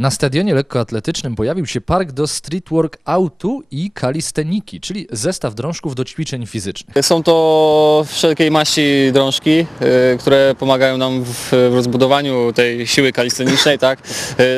Na stadionie lekkoatletycznym pojawił się park do street workoutu i kalisteniki, czyli zestaw drążków do ćwiczeń fizycznych. Są to wszelkiej maści drążki, y, które pomagają nam w, rozbudowaniu tej siły kalistenicznej, tak?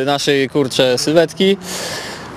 Y, naszej kurcze sylwetki.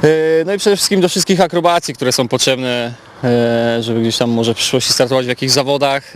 Y, No i przede wszystkim do wszystkich akrobacji, które są potrzebne, żeby gdzieś tam może w przyszłości startować w jakichś zawodach.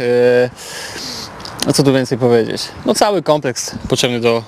No co tu więcej powiedzieć? No cały kompleks potrzebny do,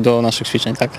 do naszych ćwiczeń, tak?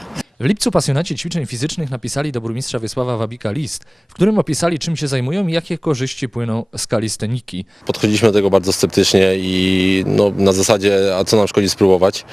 W lipcu pasjonaci ćwiczeń fizycznych napisali do burmistrza Wiesława Wabika list, w którym opisali czym się zajmują i jakie korzyści płyną z kalisteniki. Podchodziliśmy do tego bardzo sceptycznie i no, na zasadzie, a co nam szkodzi spróbować.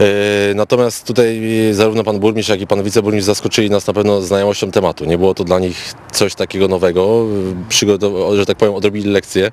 Yy, Natomiast tutaj zarówno pan burmistrz, jak i pan wiceburmistrz zaskoczyli nas na pewno znajomością tematu. Nie było to dla nich coś takiego nowego. Przygotow- że tak powiem, odrobili lekcje.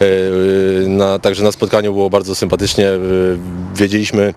Yy, Na, także na spotkaniu było bardzo sympatycznie. Yy, Wiedzieliśmy,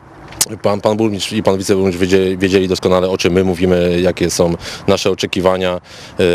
Pan, pan burmistrz i pan wiceburmistrz wiedzieli, wiedzieli doskonale o czym my mówimy, jakie są nasze oczekiwania. Yy,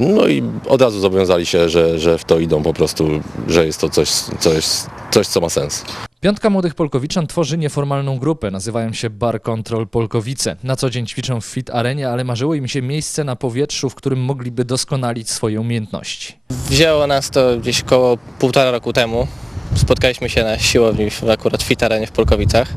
No i od razu zobowiązali się, że, że w to idą po prostu, że jest to coś, coś, coś co ma sens. Piątka młodych Polkowiczan tworzy nieformalną grupę, nazywają się Bar Control Polkowice. Na co dzień ćwiczą w fit arenie, ale marzyło im się miejsce na powietrzu, w którym mogliby doskonalić swoje umiejętności. Wzięło nas to gdzieś około półtora roku temu. Spotkaliśmy się na siłowni akurat w Fitarenie w Polkowicach.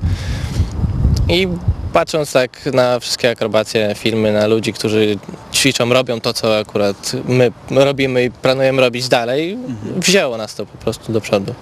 I patrząc tak na wszystkie akrobacje, filmy, na ludzi, którzy ćwiczą, robią to, co akurat my robimy i planujemy robić dalej, wzięło nas to po prostu do przodu.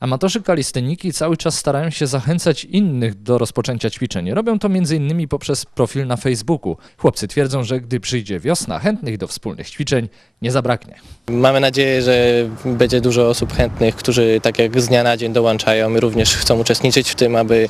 Amatorzy kalisteniki cały czas starają się zachęcać innych do rozpoczęcia ćwiczeń. Robią to m.in. poprzez profil na Facebooku. Chłopcy twierdzą, że gdy przyjdzie wiosna, chętnych do wspólnych ćwiczeń nie zabraknie. Mamy nadzieję, że będzie dużo osób chętnych, którzy tak jak z dnia na dzień dołączają i również chcą uczestniczyć w tym, aby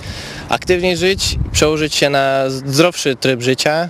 aktywniej żyć, przełożyć się na zdrowszy tryb życia.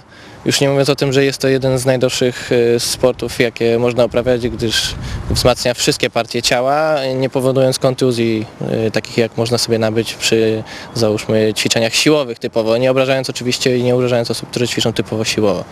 Już nie mówiąc o tym, że jest to jeden z najdroższych e, sportów, jakie można uprawiać, gdyż wzmacnia wszystkie partie ciała, nie powodując kontuzji e, takich jak można sobie nabyć przy załóżmy ćwiczeniach siłowych typowo, nie obrażając oczywiście i nie urażając osób, które ćwiczą typowo siłowo.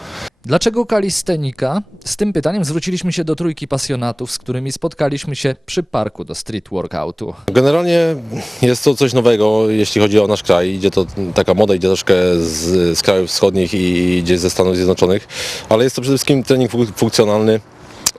Dlaczego kalistenika? Z tym pytaniem zwróciliśmy się do trójki pasjonatów, z którymi spotkaliśmy się przy parku do street workoutu. Generalnie jest to coś nowego, jeśli chodzi o nasz kraj. Idzie to taka moda, idzie troszkę z, z krajów wschodnich i idzie ze Stanów Zjednoczonych, ale jest to przede wszystkim trening funk- funkcjonalny,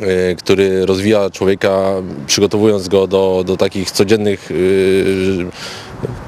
y, który rozwija człowieka, przygotowując go do, do takich codziennych y,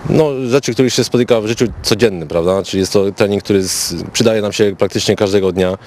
no, rzeczy, których się spotyka w życiu codziennym, prawda? Czyli jest to trening, który z, przydaje nam się praktycznie każdego dnia.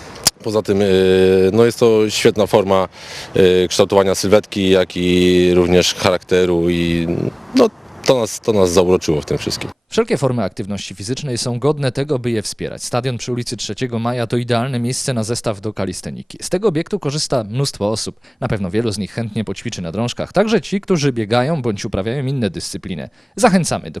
Poza tym y, no jest to świetna forma y, kształtowania sylwetki, jak i również charakteru i no, to, nas, to nas zauroczyło w tym wszystkim. Wszelkie formy aktywności fizycznej są godne tego, by je wspierać. Stadion przy ulicy 3 Maja to idealne miejsce na zestaw do kalisteniki. Z tego obiektu korzysta mnóstwo osób. Na pewno wielu z nich chętnie poćwiczy na drążkach, także ci, którzy biegają bądź uprawiają inne dyscypliny. Zachęcamy do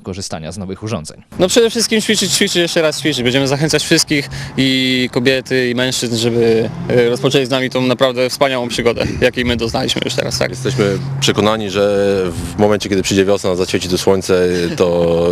korzystania z nowych urządzeń. No przede wszystkim ćwiczyć, ćwiczyć, jeszcze raz ćwiczyć. Będziemy zachęcać wszystkich i kobiety i mężczyzn, żeby y, rozpoczęli z nami tą naprawdę wspaniałą przygodę, jakiej my doznaliśmy już teraz, tak? Jesteśmy przekonani, że w momencie, kiedy przyjdzie wiosna, zaświeci tu słońce, to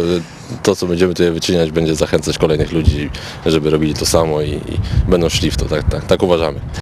to, co będziemy tutaj wyczyniać, będzie zachęcać kolejnych ludzi, żeby robili to samo i, i będą szli w to. Tak, tak, tak uważamy.